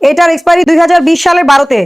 এটার এক্সপায়ারি দুই হাজার বিশ সালের বারোতে।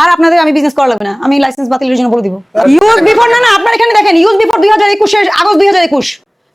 আর আপনাদের আমি বিজনেস করা লাগবে না। আমি লাইসেন্স বাতিলের জন্য বলে দিব। ইউজ বিফোর না না, আপনার এখানে দেখেন ইউজ বিফোর দুই হাজার একুশের আগস্ট দুই হাজার একুশ।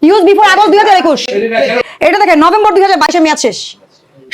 ইউজ বিফোর আগস্ট দুই হাজার একুশ। এটা দেখেন, নভেম্বর দুই হাজার বাইশে মেয়াদ শেষ।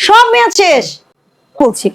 সব মেয়াদ শেষ। বলছি।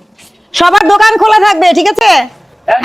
সবার দোকান খোলা থাকবে, ঠিক আছে?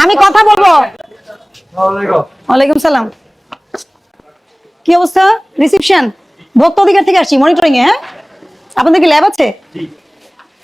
আমি কথা বলব। ওয়ালাইকুম সালাম। কি অবস্থা? রিসিপশন ভক্ত অধিকার থেকে আসছি মনিটরিং এ হ্যাঁ? আপনাদের কি ল্যাব আছে?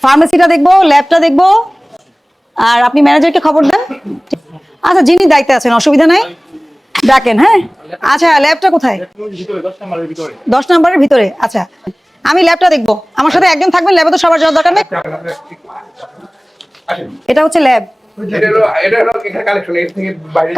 ফার্মেসিটা দেখব ল্যাবটা দেখব। আর আপনি ম্যানেজারকে খবর দেন। আচ্ছা যিনি দায়িত্বে আছেন অসুবিধা নাই? ডাকেন হ্যাঁ? আচ্ছা ল্যাবটা কোথায়? দশ নম্বরের ভিতরে। আচ্ছা আমি ল্যাবটা দেখব। আমার সাথে একজন থাকবেন ল্যাবে তো সবার যাওয়ার দরকার নেই। এটা হচ্ছে ল্যাব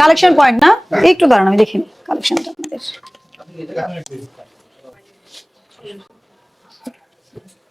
কালেকশন পয়েন্ট না? একটু দাঁড়ান আমি দেখিনি কালেকশনটা আপনাদের।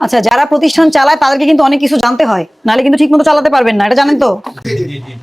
আচ্ছা যারা প্রতিষ্ঠান চালায় তাদেরকে কিন্তু অনেক কিছু জানতে হয়। নাহলে কিন্তু ঠিকমতো চালাতে পারবেন না এটা জানেন তো?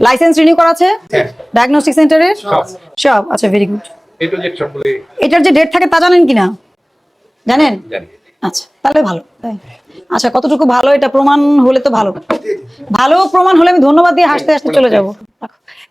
লাইসেন্স রিনিউ করা আছে? ডায়াগনস্টিক সেন্টারের সব আচ্ছা ভেরি গুড এটার যে ডেট থাকে তা জানেন কিনা? জানেন? আচ্ছা তাহলে ভালো। আচ্ছা কতটুকু ভালো এটা প্রমাণ হলে তো ভালো। ভালো প্রমাণ হলে আমি ধন্যবাদ দিয়ে হাসতে হাসতে চলে যাব।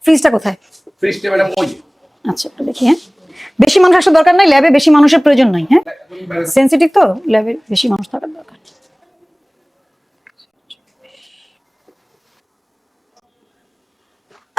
ফ্রিজটা কোথায়? আচ্ছা একটু দেখি হ্যাঁ। বেশি মানুষ আসার দরকার নাই ল্যাবে বেশি মানুষের প্রয়োজন নাই হ্যাঁ। সেন্সিটিভ তো ল্যাবে বেশি মানুষ থাকার দরকার।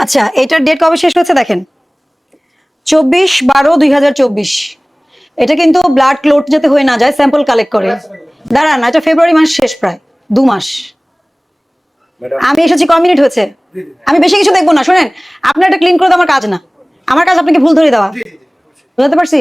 আচ্ছা এটার ডেট কবে শেষ হয়েছে দেখেন? চব্বিশ বারো দুই হাজার চব্বিশ। এটা কিন্তু ব্লাড ক্লোট যাতে হয়ে না যায় স্যাম্পল কালেক্ট করে। দাঁড়ান এটা ফেব্রুয়ারি মাস শেষ প্রায় দু মাস। আমি এসেছি ক মিনিট হয়েছে? আমি বেশি কিছু দেখব না শোনেন আপনার এটা ক্লিন করে আমার কাজ না। আমার কাজ আপনাকে ভুল ধরে দেওয়া। বুঝতে পারছি?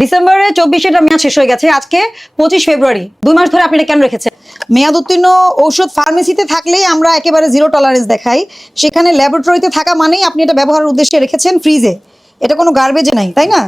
ডিসেম্বরে চব্বিশে এটা মেয়াদ শেষ হয়ে গেছে আজকে পঁচিশ ফেব্রুয়ারি দুই মাস ধরে আপনি এটা কেন রেখেছেন? মেয়াদ উত্তীর্ণ ঔষধ ফার্মেসিতে থাকলেই আমরা একেবারে জিরো টলারেন্স দেখাই। সেখানে ল্যাবরেটরিতে থাকা মানেই আপনি এটা ব্যবহারের উদ্দেশ্যে রেখেছেন ফ্রিজে এটা কোনো গার্বেজে নাই, তাই না?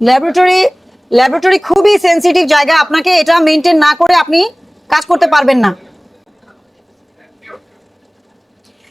ল্যাবরেটরি ল্যাবরেটরি খুবই সেনসিটিভ জায়গা। আপনাকে এটা মেনটেন না করে আপনি কাজ করতে পারবেন না।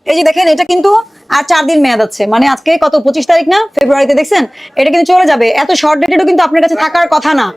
এই যে দেখেন, এটা কিন্তু আর চার দিন মেয়াদ আছে। মানে আজকে কত, পঁচিশ তারিখ না? ফেব্রুয়ারিতে দেখছেন? এটা কিন্তু চলে যাবে। এত শর্ট ডেটেডও কিন্তু আপনার কাছে থাকার কথা না।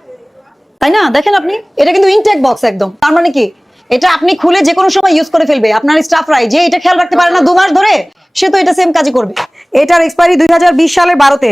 তাই না? দেখেন আপনি এটা কিন্তু ইনটেক বক্স একদম। তার মানে কি? এটা আপনি খুলে যে কোনো সময় ইউজ করে ফেলবে। আপনার স্টাফরাই যে এটা খেয়াল রাখতে পারে না দু মাস ধরে সে তো এটা সেম কাজই করবে। এটার এক্সপায়ারি দুই সালের বারোতে।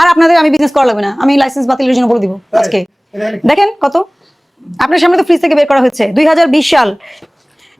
আর আপনাদের আমি বিজনেস করা লাগবে না। আমি লাইসেন্স বাতিলের জন্য বলে দিব আজকে। দেখেন কত? আপনার সামনে তো ফ্রিজ থেকে বের করা হচ্ছে। দুই হাজার বিশ সাল।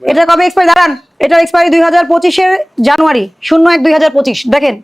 এটা কবে এক্সপায়ারি দাঁড়ান। এটার এক্সপায়ারি দুই হাজার পঁচিশের জানুয়ারি। শূন্য এক দুই হাজার পঁচিশ। দেখেন।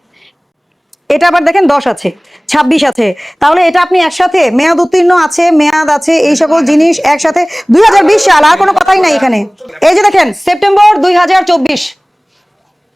এটা আবার দেখেন দশ আছে ছাব্বিশ আছে। তাহলে এটা আপনি একসাথে মেয়াদ উত্তীর্ণ আছে মেয়াদ আছে এই সকল জিনিস একসাথে দুই হাজার বিশ সাল আর কোনো কথাই নাই এখানে। এই যে দেখেন সেপ্টেম্বর দুই হাজার চব্বিশ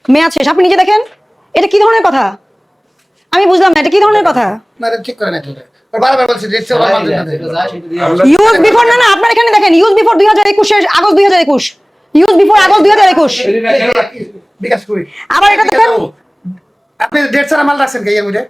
মেয়াদ শেষ। আপনি নিজে দেখেন? এটা কি ধরনের কথা? আমি বুঝলাম না এটা কি ধরনের কথা? ঠিক করে না ইউজ বিফোর না না আপনার এখানে দেখেন ইউজ বিফোর দুই হাজার একুশের আগস্ট দুই হাজার একুশ। ইউজ বিফোর আগস্ট দুই হাজার একুশ। আবার এটা দেখেন আপনি ডেট ছাড়া মাল রাখছেন কে মধ্যে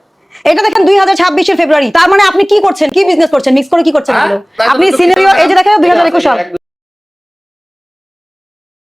এটা দেখেন দুই হাজার ছাব্বিশের ফেব্রুয়ারি। তার মানে আপনি কি করছেন? কি বিজনেস করছেন? মিক্স করে কি করছেন হ্যাঁ, আপনি সিনারিও এই যে দেখেন দুই হাজার একুশ সাল।